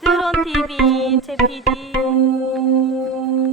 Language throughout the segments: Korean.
드론 TV 제 PD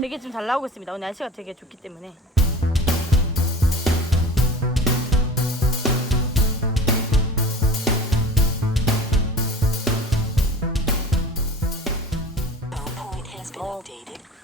되게 좀 잘 나오고 있습니다. 오늘 날씨가 되게 좋기 때문에.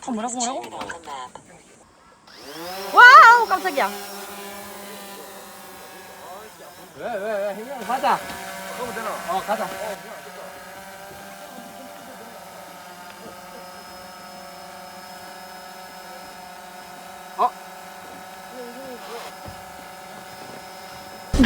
어 뭐라고 뭐라고? 와우 깜짝이야. 왜, 왜, 왜, 행명 가자. 어, 가자.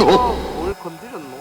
어, 뭘 건드렸노?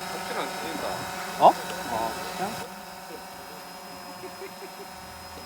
확실한 쓰인다. 어? 어, 그냥?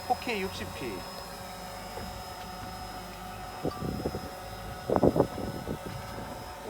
4K 60p.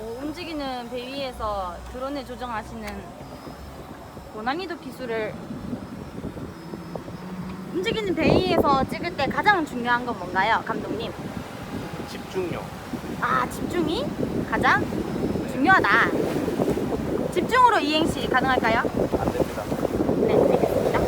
오, 움직이는 배 위에서 드론을 조정하시는 고난이도 기술을 움직이는 배 위에서 찍을 때 가장 중요한 건 뭔가요, 감독님? 집중력. 아, 집중이 가장 중요하다. 집중으로 이행시 가능할까요? 안 됩니다. 네, 알겠습니다.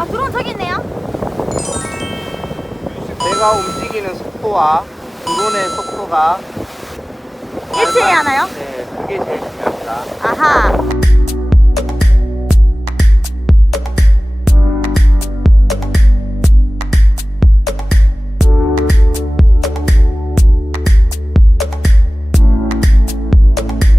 아, 드론 저기 있네요. 내가 움직이는 속도와 드론의 속도가 일치해야 하나요? 네, 그게 제일 중요합니다.